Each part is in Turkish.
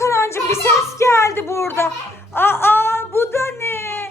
Karancığım bir ses geldi burada. Aa bu da ne?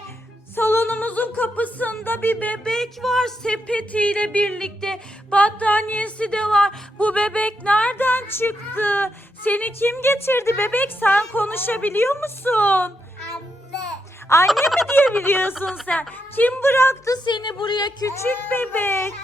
Salonumuzun kapısında bir bebek var sepetiyle birlikte. Battaniyesi de var. Bu bebek nereden çıktı? Seni kim getirdi bebek? Sen konuşabiliyor musun? Anne. Anne mi diye biliyorsun sen? Kim bıraktı seni buraya küçük bebek?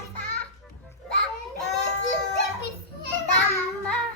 Damla.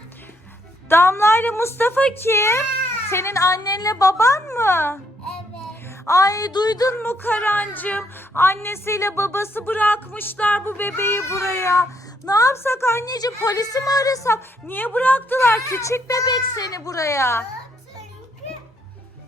Damla ile Mustafa kim? Senin annenle baban mı? Evet. Ay duydun mu Karancığım? Annesiyle babası bırakmışlar bu bebeği buraya. Ne yapsak anneciğim polisi mi arasak? Niye bıraktılar küçük bebek seni buraya? Çünkü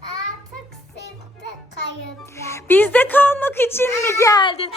artık sizde kayıtlar. Bizde kalmak için mi geldin?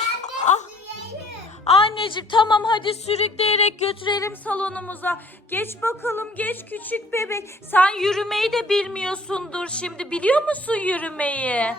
Ah. Anneciğim tamam hadi sürükleyerek götürelim salonumuza. Geç bakalım geç küçük bebek. Sen yürümeyi de bilmiyorsundur şimdi biliyor musun yürümeyi? Evet.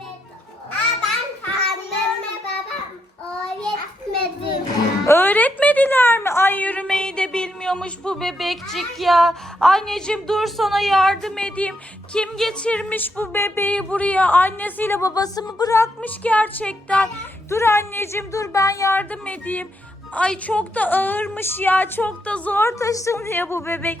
Aa, ben annemle babam öğretmediler. Öğretmediler mi? Ay yürümeyi de bilmiyormuş bu bebekcik ya. Anneciğim dur sana yardım edeyim. Kim getirmiş bu bebeği buraya? Annesiyle babası mı bırakmış gerçekten? Dur anneciğim dur ben yardım edeyim. Ay çok da ağırmış ya. Çok da zor taşınıyor bu bebek.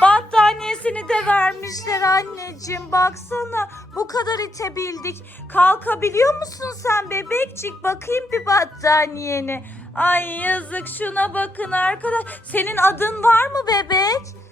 Battaniyesini de vermişler anneciğim. Baksana bu kadar itebildik. Kalkabiliyor musun sen bebekcik? Bakayım bir battaniyeni. Ay yazık şuna bakın arkadaş. Senin adın var mı bebek?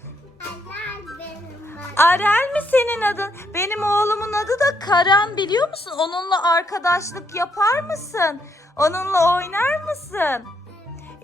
Arel mi senin adın? Benim oğlumun adı da Karan biliyor musun? Onunla arkadaşlık yapar mısın? Onunla oynar mısın?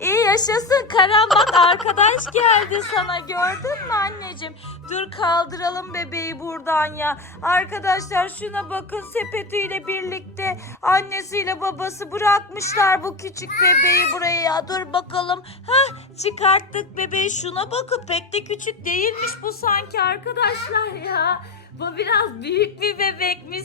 İyi yaşasın Karan bak arkadaş geldi sana gördün mü anneciğim? Dur kaldıralım bebeği buradan ya. Arkadaşlar şuna bakın sepetiyle birlikte annesiyle babası bırakmışlar bu küçük bebeği buraya ya. Dur bakalım. Hah çıkarttık bebeği şuna bakın pek de küçük değilmiş bu sanki arkadaşlar ya. Bu biraz büyük bir bebekmiş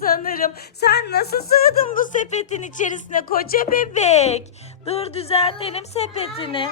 sanırım. Sen nasıl sığdın bu sepetin içerisine koca bebek? Dur düzeltelim sepetini.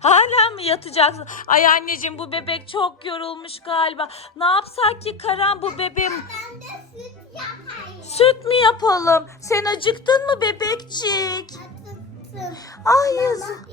Hala mı yatacaksın? Ay anneciğim bu bebek çok yorulmuş galiba. Ne yapsak ki Karan bu bebeğim? Ben de süt yapayım. Süt mü yapalım? Sen acıktın mı bebekçik? Acıktım. Ay yazık.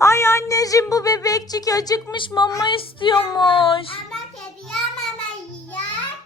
Ay anneciğim bu bebekçik acıkmış mama istiyormuş. Ama.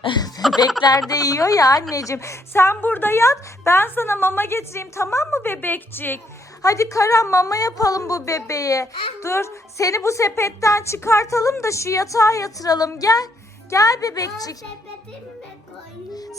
Bebekler de yiyor ya anneciğim. Sen burada yat ben sana mama getireyim tamam mı bebekçik? Hadi Karan mama yapalım bu bebeğe. Dur seni bu sepetten çıkartalım da şu yatağa yatıralım gel. Gel bebekçik. sepetimle koyayım.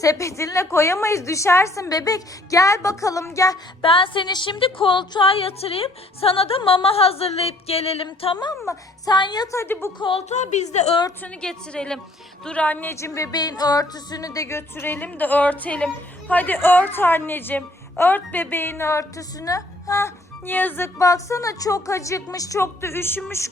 Sepetinle koyamayız düşersin bebek. Gel bakalım gel. Ben seni şimdi koltuğa yatırayım. Sana da mama hazırlayıp gelelim tamam mı? Sen yat hadi bu koltuğa biz de örtünü getirelim. Dur anneciğim bebeğin örtüsünü de götürelim de örtelim. Hadi ört anneciğim. Ört bebeğin örtüsünü. Hah. Yazık baksana çok acıkmış çok da üşümüş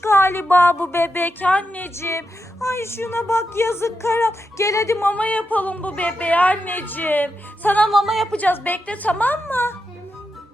galiba bu bebek anneciğim. Ay şuna bak yazık Karan. Gel hadi mama yapalım bu bebeğe anneciğim. Sana mama yapacağız bekle tamam mı?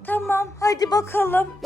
Tamam hadi bakalım.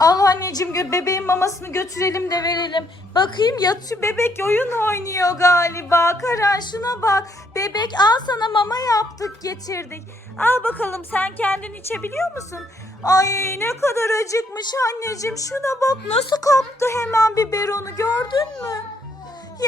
Al anneciğim bebeğin mamasını götürelim de verelim. Bakayım yatıyor bebek oyun oynuyor galiba. Karan şuna bak. Bebek al sana mama yaptık getirdik. Al bakalım sen kendin içebiliyor musun? Ay ne kadar acıkmış anneciğim. Şuna bak nasıl kaptı hemen biberonu gördün mü?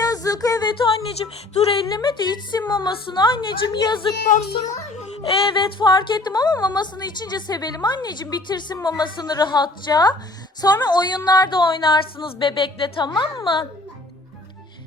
Yazık evet anneciğim. Dur elleme de içsin mamasını anneciğim yazık baksana. Evet fark ettim ama mamasını içince sevelim anneciğim. Bitirsin mamasını rahatça. Sonra oyunlarda oynarsınız bebekle tamam mı?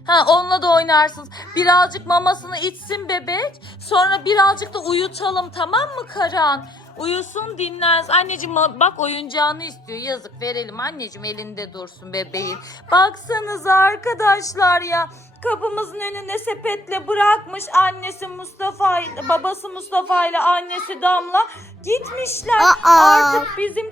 Ha onunla da oynarsınız. Birazcık mamasını içsin bebek. Sonra birazcık da uyutalım tamam mı Karan? Uyusun dinlensin. Anneciğim bak oyuncağını istiyor. Yazık verelim anneciğim elinde dursun bebeğin. Baksanıza arkadaşlar ya. Kapımızın önüne sepetle bırakmış annesi Mustafa ile babası Mustafa ile annesi Damla gitmişler. Aa. Artık bizim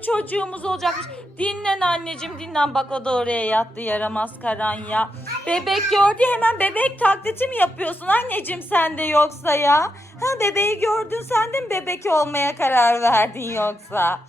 çocuğumuz olacakmış. Dinlen anneciğim dinlen bak o da oraya yattı yaramaz Karan ya. Bebek gördü hemen bebek taklidi mi yapıyorsun anneciğim sen de yoksa ya? Ha bebeği gördün sen de mi bebek olmaya karar verdin yoksa?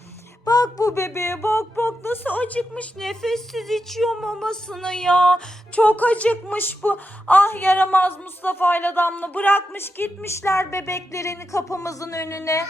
Bak bu bebeğe bak bak nasıl acıkmış nefessiz içiyor mamasını ya. Çok acıkmış bu. Ah yaramaz Mustafa ile Damla bırakmış gitmişler bebeklerini kapımızın önüne.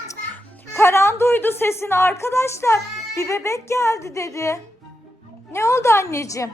Karan duydu sesini arkadaşlar. Bir bebek geldi dedi. Ne oldu anneciğim?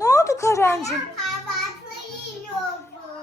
Ne oldu Karancığım?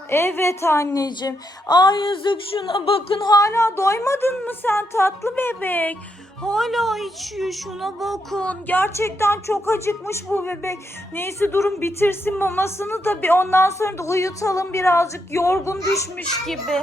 Evet anneciğim. Ay yazık şuna bakın hala doymadın mı sen tatlı bebek? Hala içiyor şuna bakın. Gerçekten çok acıkmış bu bebek. Neyse durun bitirsin mamasını da bir ondan sonra da uyutalım birazcık. Yorgun düşmüş gibi.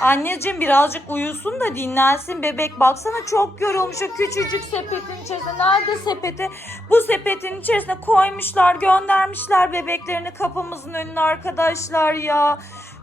Anneciğim birazcık uyusun da dinlensin bebek. Baksana çok yorulmuş o küçücük sepetin içerisinde. Nerede sepeti? Bu sepetin içerisine koymuşlar, göndermişler bebeklerini kapımızın önüne arkadaşlar ya.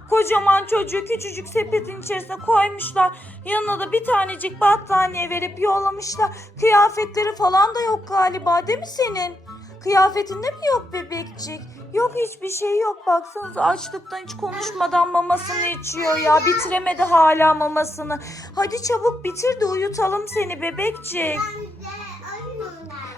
Kocaman çocuğu küçücük sepetin içerisine koymuşlar. Yanına da bir tanecik battaniye verip yollamışlar. Kıyafetleri falan da yok galiba değil mi senin? Kıyafetinde mi yok bebekçik? Yok hiçbir şey yok baksanıza açlıktan hiç konuşmadan mamasını içiyor ya bitiremedi hala mamasını. Hadi çabuk bitir de uyutalım seni bebekçik.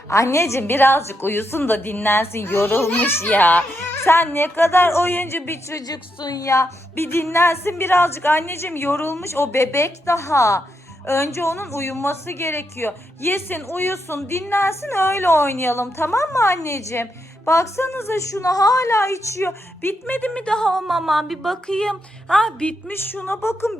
Anneciğim birazcık uyusun da dinlensin yorulmuş ya. Sen ne kadar oyuncu bir çocuksun ya. Bir dinlensin birazcık anneciğim yorulmuş o bebek daha. Önce onun uyuması gerekiyor. Yesin uyusun dinlensin öyle oynayalım tamam mı anneciğim? Baksanıza şuna hala içiyor. Bitmedi mi daha o mama? Bir bakayım. Ha bitmiş şuna bakın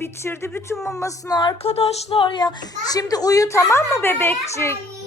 bitirdi bütün mamasını arkadaşlar ya. Şimdi uyu tamam mı bebekçik?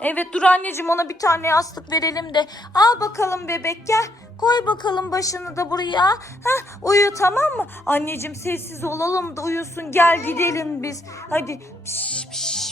Evet dur anneciğim ona bir tane yastık verelim de. Al bakalım bebek gel. Koy bakalım başını da buraya. Heh, uyu tamam mı? Anneciğim sessiz olalım da uyusun. Gel gidelim biz. Hadi. Piş, piş,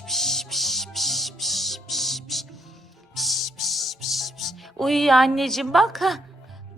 piş. Uyu anneciğim bak ha.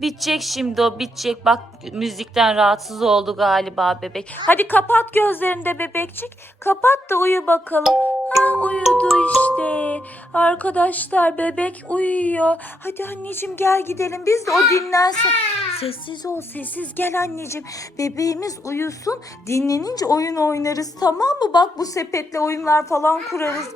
Bitecek şimdi o bitecek. Bak müzikten rahatsız oldu galiba bebek. Hadi kapat gözlerini de bebekçik. Kapat da uyu bakalım. Ha uyudu işte. Arkadaşlar bebek uyuyor. Hadi anneciğim gel gidelim biz de o dinlensin. Sessiz ol sessiz gel anneciğim. Bebeğimiz uyusun. Dinlenince oyun oynarız tamam mı? Bak bu sepetle oyunlar falan kurarız.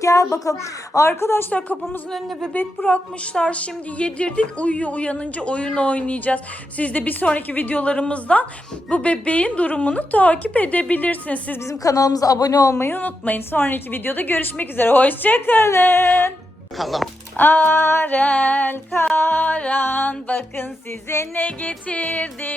Gel bakalım. Arkadaşlar kapımızın önüne bebek bırakmışlar. Şimdi yedirdik uyuyor uyanınca oyun oynayacağız. Siz de bir sonraki videolarımızdan bu bebeğin durumunu takip edebilirsiniz. Siz bizim kanalımıza abone olmayı unutmayın. Sonraki videoda görüşmek üzere. Hoşçakalın. Bakalım. Arel Karan bakın size ne getirdim.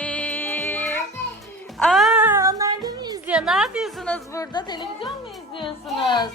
Aa onlar da mı izliyor? Ne yapıyorsunuz burada? Televizyon mu izliyorsunuz?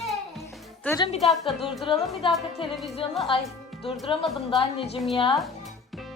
Durun bir dakika durduralım bir dakika televizyonu. Ay durduramadım da anneciğim ya.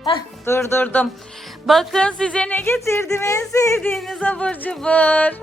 Heh durdurdum. Bakın size ne getirdim en sevdiğiniz abur cubur.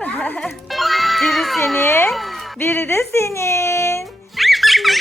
biri senin, biri de senin.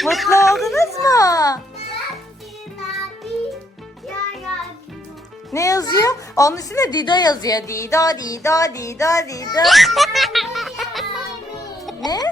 Mutlu oldunuz mu? Ne yazıyor? Onun üstünde Dido yazıyor. Dido, Dido, Dido, Dido. ne?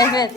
Evet.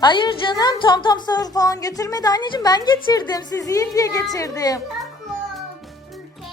Hayır canım tam tam sahur falan götürmedi anneciğim ben getirdim siz yiyin diye getirdim.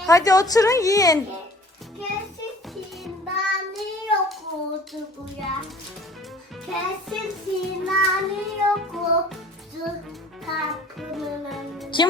Hadi oturun yiyin.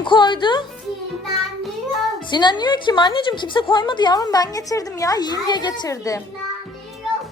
Koydu? Sinan'ı yok. Sinan yiyor kim anneciğim kimse koymadı yavrum ben getirdim ya yiyin diye getirdim. Sinan'ı yok.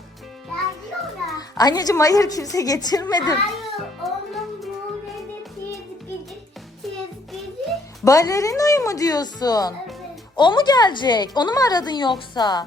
Yazıyor ya. Anneciğim hayır kimse getirmedim. Hayır onun böyle çizgici çizgici. Balerinoyu mu diyorsun? Evet. O mu gelecek? Onu mu aradın yoksa?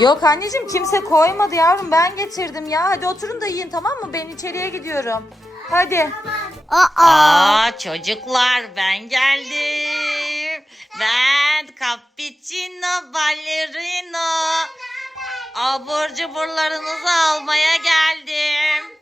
Yok anneciğim kimse koymadı yavrum ben getirdim ya. Hadi oturun da yiyin tamam mı? Ben içeriye gidiyorum. Hadi. Aa çocuklar ben geldim. Ben cappuccino ballerino. Abur cuburlarınızı almaya geldim.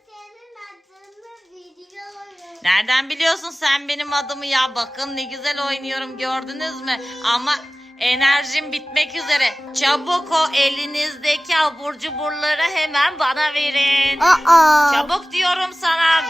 Nereden biliyorsun sen benim adımı ya? Bakın ne güzel oynuyorum gördünüz mü? Ama enerjim bitmek üzere. Çabuk o elinizdeki abur cuburları hemen bana verin. Aa. Çabuk diyorum sana.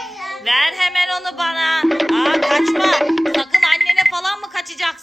Ver hemen onu bana. Aa kaçma.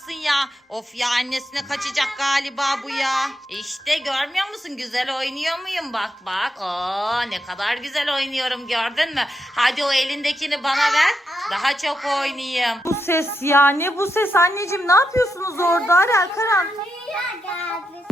Kaçacaksın ya? Of ya annesine kaçacak galiba bu ya. İşte görmüyor musun güzel oynuyor muyum bak bak. Oo ne kadar güzel oynuyorum gördün mü? Hadi o elindekini bana ver. Daha çok oynayayım. Bu ses ya ne bu ses anneciğim ne yapıyorsunuz orada Arel Karan?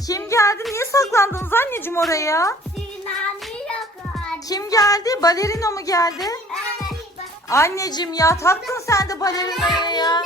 Kim geldi niye saklandınız anneciğim oraya? Kim geldi balerino mu geldi? Anneciğim ya taktın sen de balerinoya ya.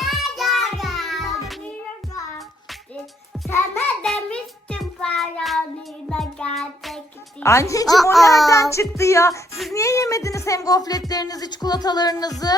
Sana demiştim paranıyla geldik diye. Anneciğim o Aa. nereden çıktı ya? Siz niye yemediniz hem gofletlerinizi, çikolatalarınızı?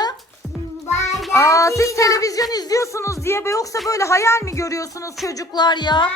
Aa siz televizyon izliyorsunuz diye be yoksa böyle hayal mi görüyorsunuz çocuklar ya?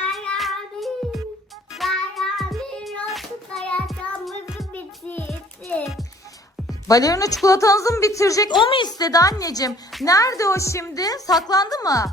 Balerina çikolatanızı mı bitirecek? O mu istedi anneciğim? Nerede o şimdi? Saklandı mı?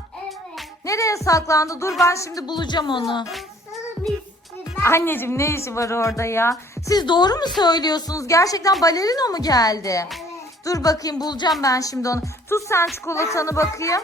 Nereye saklandı? Dur ben şimdi bulacağım onu. Anneciğim ne işi var orada ya? Siz doğru mu söylüyorsunuz? Gerçekten balerina mı geldi? Dur bakayım bulacağım ben şimdi onu. Tut sen çikolatanı bakayım.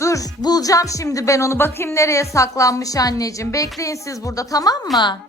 Dur bulacağım şimdi ben onu. Bakayım nereye saklanmış anneciğim. Bekleyin siz burada tamam mı?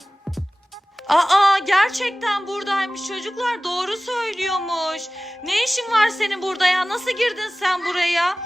Aa gerçekten buradaymış çocuklar doğru söylüyormuş. Ne işin var senin burada ya? Nasıl girdin sen buraya?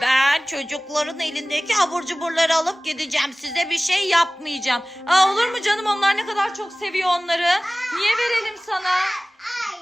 Ben çocukların elindeki abur cuburları alıp gideceğim. Size bir şey yapmayacağım. Aa, olur mu canım onlar ne kadar çok seviyor onları. Niye verelim sana?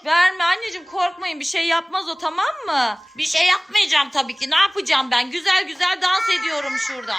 Verme anneciğim korkmayın bir şey yapmaz o tamam mı? Bir şey yapmayacağım tabii ki ne yapacağım ben güzel güzel dans ediyorum şurada.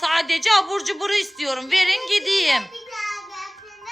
Sadece abur cuburu istiyorum verin gideyim.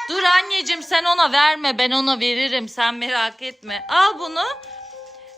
Dur anneciğim sen ona verme ben ona veririm sen merak etme. Al bunu.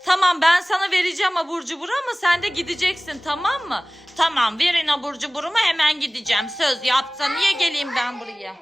Tamam ben sana vereceğim abur cuburu ama sen de gideceksin tamam mı? Tamam verin abur cuburumu hemen gideceğim. Söz yapsa niye geleyim ben buraya?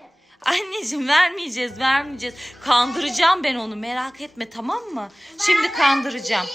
Anneciğim vermeyeceğiz vermeyeceğiz. Kandıracağım ben onu merak etme tamam mı? Şimdi kandıracağım.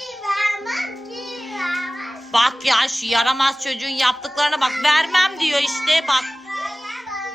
Bak ya şu yaramaz çocuğun yaptıklarına bak vermem diyor işte bak.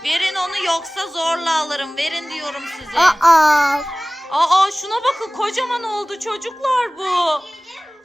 Verin onu yoksa zorla alırım verin diyorum size. Aa. Aa şuna bakın kocaman oldu çocuklar bu.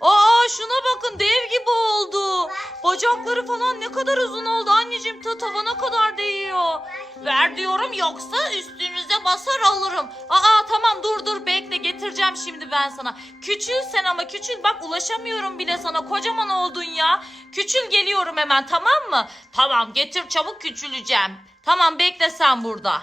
Aa şuna bakın dev gibi oldu. Bacakları falan ne kadar uzun oldu anneciğim ta tavana kadar değiyor. Ver diyorum yoksa üstünüze basar alırım. Aa tamam dur dur bekle getireceğim şimdi ben sana. Küçül sen ama küçül bak ulaşamıyorum bile sana kocaman oldun ya. Küçül geliyorum hemen tamam mı? Tamam getir çabuk küçüleceğim. Tamam bekle sen burada.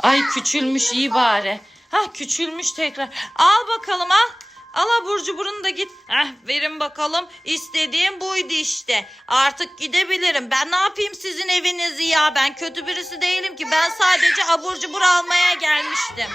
Ay küçülmüş iyi bari. Hah küçülmüş tekrar. Al bakalım al. Al abur cuburunu da git. Heh, verin bakalım. İstediğim buydu işte. Artık gidebilirim. Ben ne yapayım sizin evinizi ya? Ben kötü birisi değilim ki. Ben sadece abur cubur almaya gelmiştim.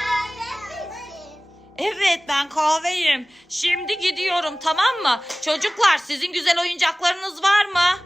Evet ben kahveyim. Şimdi gidiyorum tamam mı? Çocuklar sizin güzel oyuncaklarınız var mı?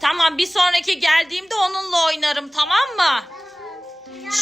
Tamam bir sonraki geldiğimde onunla oynarım tamam mı?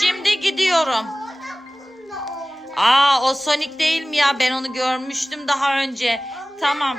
Şimdi gidiyorum. Aa o Sonic değil mi ya? Ben onu görmüştüm daha önce. Tamam.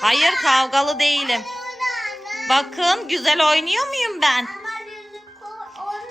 Hayır kavgalı değilim. Bakın güzel oynuyor muyum ben?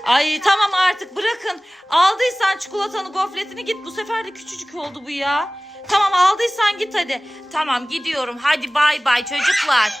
Ay tamam artık bırakın. Aldıysan çikolatanı gofretini git. Bu sefer de küçücük oldu bu ya. Tamam aldıysan git hadi. Tamam gidiyorum. Hadi bay bay çocuklar.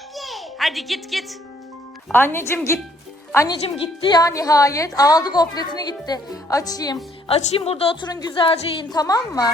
Hadi git git. Anneciğim git. Anneciğim gitti ya nihayet. Aldı gofretini gitti. Açayım. Açayım burada oturun güzelce yiyin tamam mı?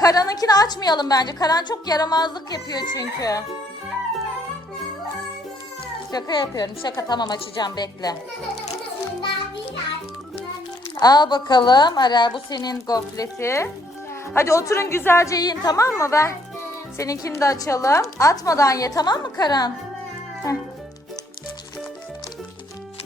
Karan'ınkini açmayalım bence. Karan çok yaramazlık yapıyor çünkü. Şaka yapıyorum. Şaka tamam açacağım bekle. Al bakalım Arel bu senin gofreti. Hadi oturun güzelce yiyin tamam mı? Ben seninkini de açalım. Atmadan ye tamam mı Karan? Heh.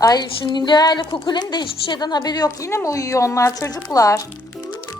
Ay şu Nilüfer ile Kukul'ün de hiçbir şeyden haberi yok. Yine mi uyuyor onlar çocuklar?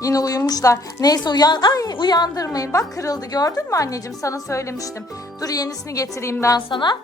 Yine uyumuşlar. Neyse uyan ay uyandırmayın. Bak kırıldı gördün mü anneciğim? Sana söylemiştim. Dur yenisini getireyim ben sana.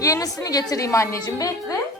Yenisini getireyim anneciğim. Bekle.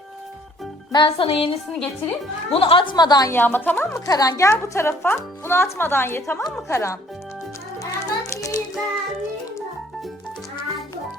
Ben sana yenisini getireyim. Bunu atmadan ye ama tamam mı Karan? Gel bu tarafa. Bunu atmadan ye tamam mı Karan?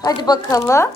Hadi bakalım.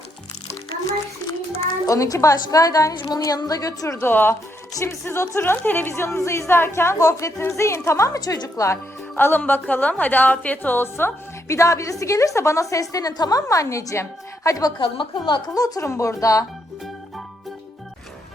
Onunki başkaydı anneciğim. Onun yanında götürdü o. Şimdi siz oturun televizyonunuzu izlerken gofretinizi yiyin tamam mı çocuklar? Alın bakalım. Hadi afiyet olsun. Bir daha birisi gelirse bana seslenin tamam mı anneciğim? Hadi bakalım akıllı akıllı oturun burada.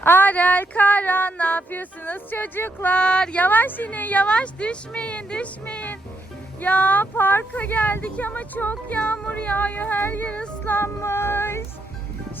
Arel, Karan ne yapıyorsunuz çocuklar? Yavaş inin yavaş düşmeyin düşmeyin. Ya parka geldik ama çok yağmur yağıyor her yer ıslanmış.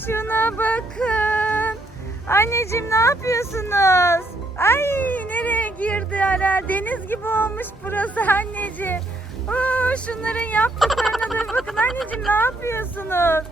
Şuna bakın. Anneciğim ne yapıyorsunuz? Ay nereye girdi Arel? Deniz gibi olmuş burası anneciğim. Oo, şunların yaptıklarına da bakın anneciğim ne yapıyorsunuz?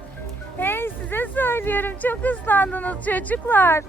Hey size söylüyorum çok ıslandınız çocuklar.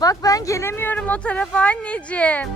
Bak ben gelemiyorum o tarafa anneciğim.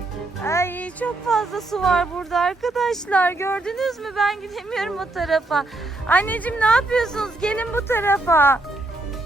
Ay çok fazla su var burada arkadaşlar. Gördünüz mü ben gidemiyorum o tarafa. Anneciğim ne yapıyorsunuz? Gelin bu tarafa.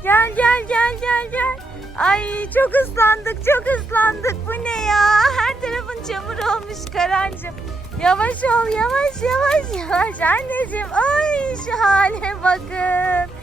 Gel gel gel gel gel. Ay çok ıslandık çok ıslandık. Bu ne ya? Her tarafın çamur olmuş Karancığım. Yavaş ol yavaş yavaş yavaş anneciğim. Ay şu hale bakın.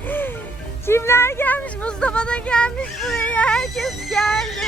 Kimler gelmiş? Mustafa da gelmiş buraya. Herkes geldi.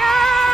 Ya.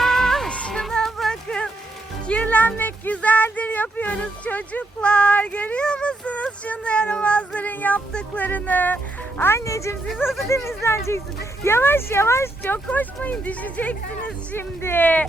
Kirlenmek güzeldir yapıyoruz çocuklar. Görüyor musunuz şunu yaramazların yaptıklarını? Anneciğim siz nasıl temizleneceksiniz? Yavaş yavaş çok koşmayın düşeceksiniz şimdi.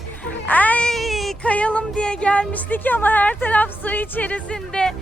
Ay kayalım diye gelmiştik ama her taraf su içerisinde.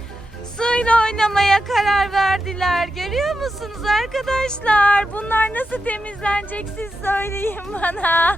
Suyla oynamaya karar verdiler. Görüyor musunuz arkadaşlar? Bunlar nasıl temizlenecek siz söyleyin bana.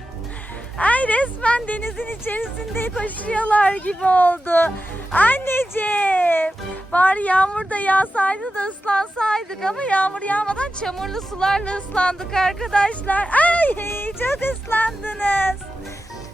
Ay resmen denizin içerisinde koşuyorlar gibi oldu. Anneciğim. Bari yağmur da yağsaydı da ıslansaydık ama yağmur yağmadan çamurlu sularla ıslandık arkadaşlar. Ay çok ıslandınız.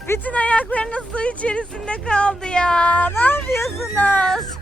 Bütün ayaklarınız su içerisinde kaldı ya. Ne yapıyorsunuz?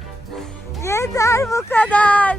Yeter bu kadar.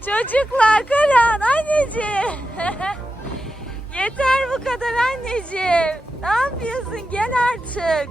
Çocuklar kalan anneciğim. Yeter bu kadar anneciğim. Ne yapıyorsun? Gel artık.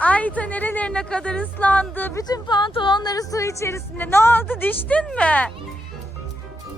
Ayta nerelerine kadar ıslandı. Bütün pantolonları su içerisinde. Ne oldu? Düştün mü?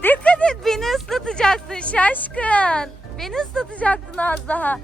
Dikkat et beni ıslatacaksın şaşkın. Beni ıslatacaktın az daha.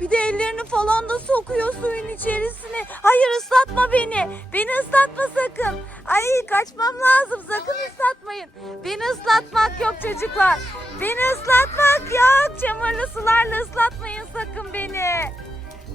Bir de ellerini falan da sokuyor suyun içerisine. Hayır ıslatma beni. Beni ıslatma sakın. Ay kaçmam lazım. Sakın ıslatmayın. Beni ıslatmak yok çocuklar. Beni ıslatmak yok. Çamurlu sularla ıslatmayın sakın beni.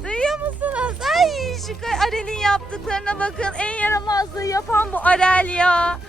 Duyuyor musunuz? Ay şu Arel'in yaptıklarına bakın. En yaramazlığı yapan bu Arel ya.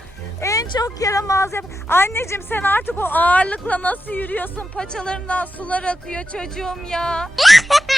En çok yaramaz yap. Anneciğim sen artık o ağırlıkla nasıl yürüyorsun? Paçalarından sular akıyor çocuğum ya.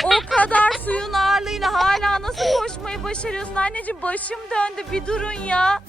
o kadar suyun ağırlığıyla hala nasıl koşmayı başarıyorsun? Anneciğim başım döndü bir durun ya.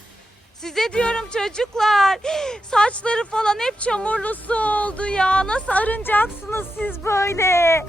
Size diyorum çocuklar. Saçları falan hep çamurlu su oldu ya. Nasıl arınacaksınız siz böyle?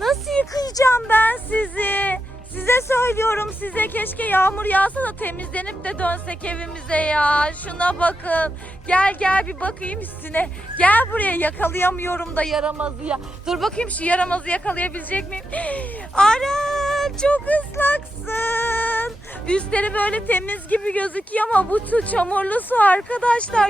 Nasıl yıkayacağım ben sizi? Size söylüyorum size keşke yağmur yağsa da temizlenip de dönsek evimize ya. Şuna bakın. Gel gel bir bakayım üstüne. Gel buraya yakalayamıyorum da yaramazı ya. Dur bakayım şu yaramazı yakalayabilecek miyim? Ara çok ıslaksın. Üstleri böyle temiz gibi gözüküyor ama bu çamurlu su arkadaşlar.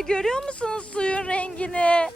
Görüyor musunuz suyun rengini?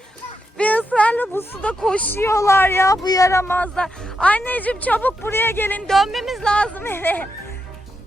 Ve ısrarla bu suda koşuyorlar ya bu yaramazlar. Anneciğim çabuk buraya gelin dönmemiz lazım eve.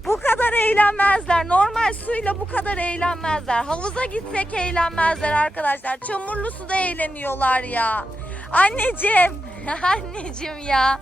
Bu kadar eğlenmezler. Normal suyla bu kadar eğlenmezler. Havuza gitsek eğlenmezler arkadaşlar. Çamurlu suda eğleniyorlar ya. Anneciğim, anneciğim ya.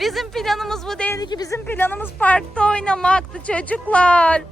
Bizim planımız bu değildi ki. Bizim planımız parkta oynamaktı çocuklar.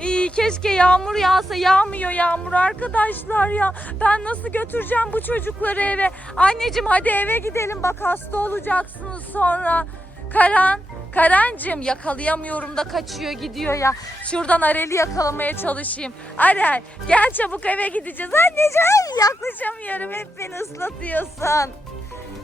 İyi keşke yağmur yağsa yağmıyor yağmur arkadaşlar ya. Ben nasıl götüreceğim bu çocukları eve? Anneciğim hadi eve gidelim bak hasta olacaksınız sonra. Karan, Karancığım yakalayamıyorum da kaçıyor gidiyor ya. Şuradan Arel'i yakalamaya çalışayım. Arel gel çabuk eve gideceğiz. Anneciğim yaklaşamıyorum hep beni ıslatıyorsun.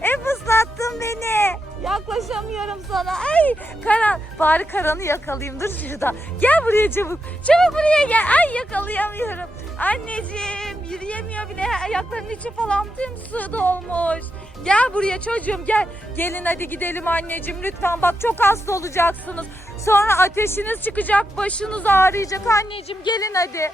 Hep ıslattın beni. Yaklaşamıyorum sana. Ay Karan. Bari Karan'ı yakalayayım. Dur şurada. Gel buraya çabuk. Çabuk buraya gel. Ay yakalayamıyorum. Anneciğim yürüyemiyor bile. Ayaklarının içi falan tüm su dolmuş. Gel buraya çocuğum gel. Gelin hadi gidelim anneciğim lütfen. Bak çok hasta olacaksınız. Sonra ateşiniz çıkacak. Başınız ağrıyacak anneciğim. Gelin hadi.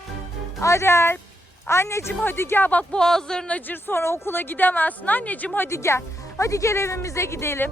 Arel. Anneciğim hadi gel bak boğazların acır sonra okula gidemezsin. Anneciğim hadi gel. Hadi gel evimize gidelim.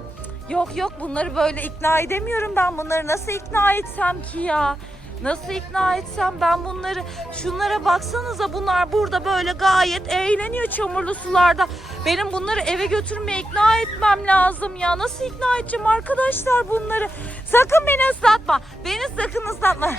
Yok yok bunları böyle ikna edemiyorum ben. Bunları nasıl ikna etsem ki ya? Nasıl ikna etsem ben bunları? Şunlara baksanıza bunlar burada böyle gayet eğleniyor çamurlu sularda. Benim bunları eve götürmeye ikna etmem lazım ya. Nasıl ikna edeceğim arkadaşlar bunları? Sakın beni ıslatma. Beni sakın ıslatma.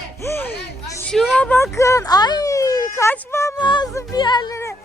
Şuna bakın. Ay kaçmam lazım bir yerlere.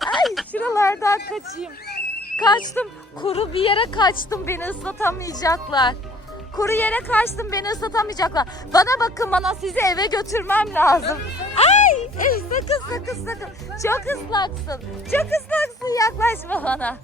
Ay şuralardan kaçayım. Kaçtım. Kuru bir yere kaçtım. Beni ıslatamayacaklar. Kuru yere kaçtım. Beni ıslatamayacaklar. Bana bakın bana sizi eve götürmem lazım. Ay, ay sakın sakın sakın. Çok ıslaksın. Çok ıslaksın. Yaklaşma bana.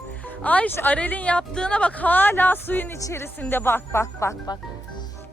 Ay şu Arel'in yaptığına bak. Hala suyun içerisinde. Bak bak bak bak.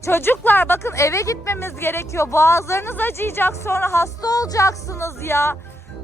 Çocuklar bakın eve gitmemiz gerekiyor. Boğazlarınız acıyacak sonra hasta olacaksınız ya.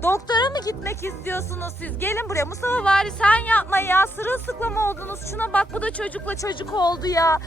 Doktora mı gitmek istiyorsunuz siz? Gelin buraya. Mustafa bari sen yapma ya. Sırılsıklam oldunuz. Şuna bak bu da çocukla çocuk oldu ya.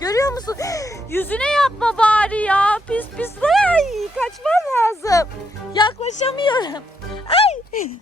Görüyor musun? Yüzüne yapma bari ya. Pis pis. Ay kaçmam lazım. Yaklaşamıyorum. Ay.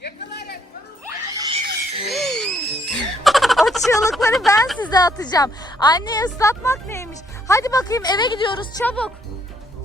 O çığlıkları ben size atacağım. Anneye ıslatmak neymiş? Hadi bakayım eve gidiyoruz çabuk.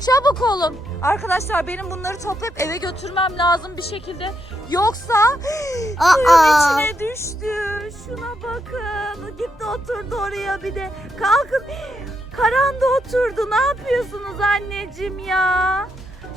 Çabuk olun. Arkadaşlar benim bunları toplayıp eve götürmem lazım bir şekilde. Yoksa suyun Aa. içine düştü. Şuna bakın. Gitti oturdu oraya bir de. Kalkın. Karanda oturdu. Ne yapıyorsunuz anneciğim ya?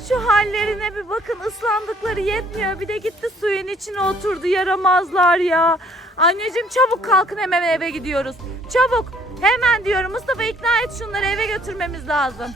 Şu hallerine bir bakın ıslandıkları yetmiyor. Bir de gitti suyun içine oturdu yaramazlar ya. Anneciğim çabuk kalkın hemen eve gidiyoruz. Çabuk hemen diyorum Mustafa ikna et şunları eve götürmemiz lazım.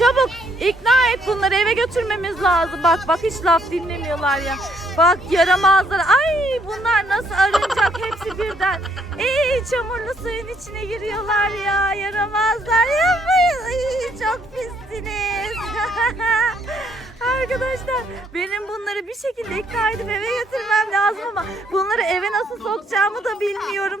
Çabuk ikna et bunları eve götürmemiz lazım. Bak bak hiç laf dinlemiyorlar ya. Bak yaramazlar. Ay bunlar nasıl arınacak hepsi birden. Ey çamurlu suyun içine giriyorlar ya. Yaramazlar yapmayın. Ay, çok pissiniz. Arkadaşlar benim bunları bir şekilde ikna eve götürmem lazım ama bunları eve nasıl sokacağımı da bilmiyorum.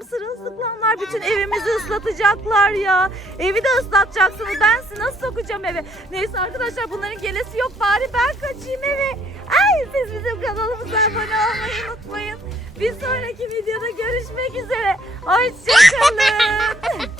Sırılsıklamlar bütün evimizi ıslatacaklar ya. Evi de ıslatacaksınız. Ben sizi nasıl sokacağım eve? Neyse arkadaşlar bunların gelesi yok. Bari ben kaçayım eve. Ay siz bizim kanalımıza abone olmayı unutmayın. Bir sonraki videoda görüşmek üzere. Hoşçakalın.